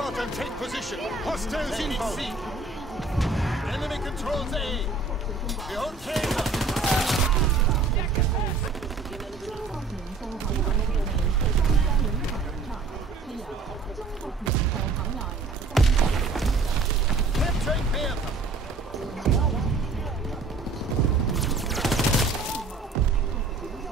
out and take position. Hostiles inbound. C. Enemy controls A. Behold Kaiser.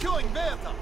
Securing Bertha.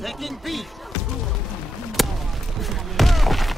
Taking B.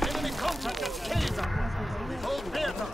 Enemy contact at Kaiser. We hold Bertha.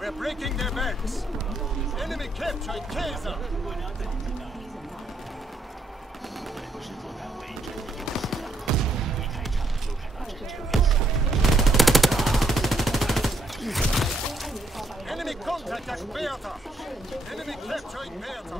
We're breaking their backs. Enemy capturing Kaiser. Enemy contact at Bertha. Enemy capturing Bertha.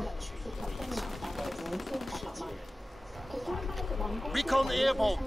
Recon airborne.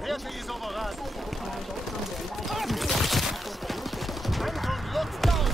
Bertha is overrun. Anton locked down.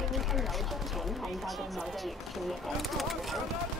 Enemy contact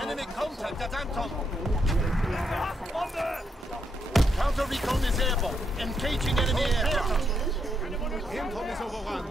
Enemy contact at Anton. Recon airborne. Engaging enemy air. Anton is overrun.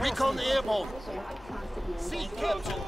Recon airborne. C captured.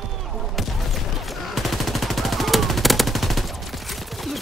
Losing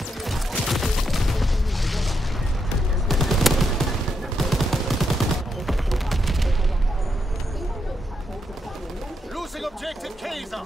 objective Kaiser.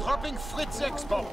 Dropping Fritz X-bomb.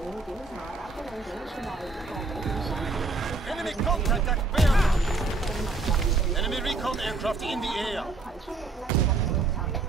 Enemy contact at Berlin. Enemy recon aircraft in the air.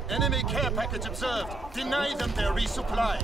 Enemy care package observed. Deny them their resupply.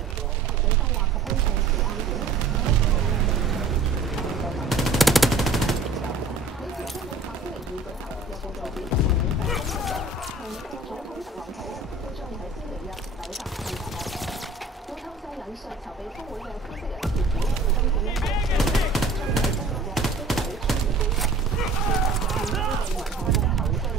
Losing objective Bertha. Bertha is overrun.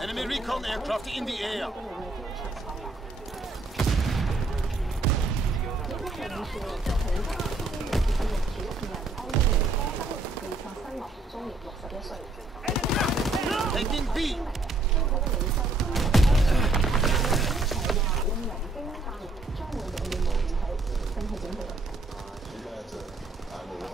Enemy recon aircraft in the air. Taking B.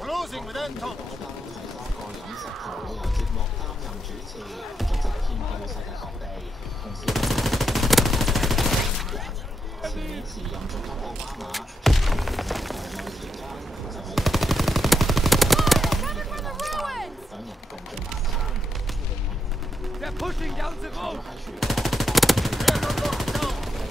Closing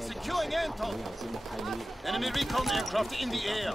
Securing Anton. Enemy recon aircraft in the air.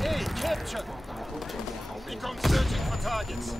A. Recon searching for targets.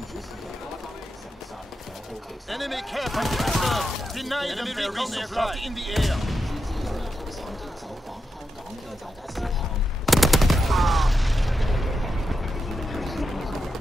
Enemy care package observed. Deny Enemy them recon aircraft in the air.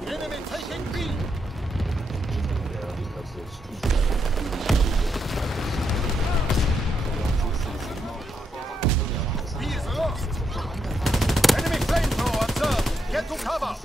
Enemy taking B. B is lost. Enemy flamethrower observed. Get to cover.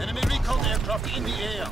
Enemy recon aircraft in the air.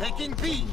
Taking B.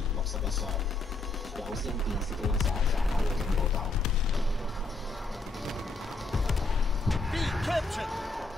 captured.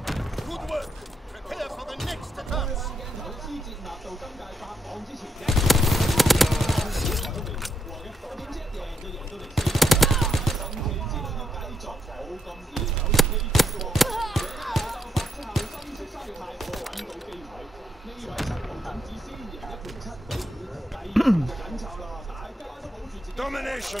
Domination.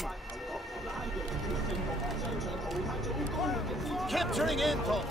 Capturing Anton.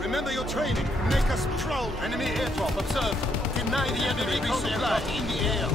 Remember your training. Make us proud. Enemy airdrop. Observe. Deny the enemy resupply in the air.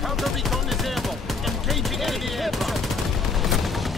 Counter recon is airborne. Engaging enemy airdrop.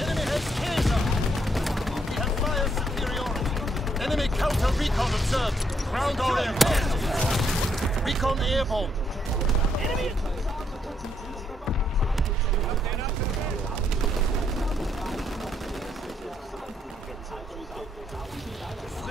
Enemy has Kaiser. We have fire superiority. Enemy counter recon observed. Ground or airborne. Recon airborne.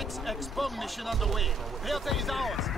Fritz X-bomb mission underway. Bertha is ours.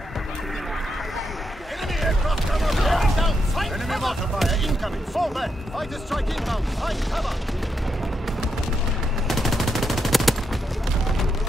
Enemy aircraft cover bearing down. Fight Enemy mortar fire incoming. Fall back. Fighter strike inbound. Fight cover.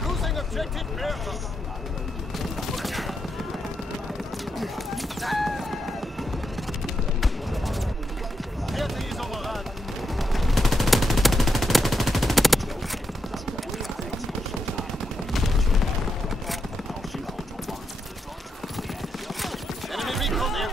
Losing objective Bertha.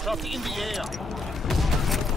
Aircraft in the air.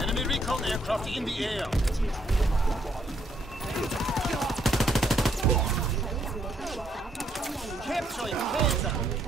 Enemy recon aircraft in the air. Capturing Kaiser.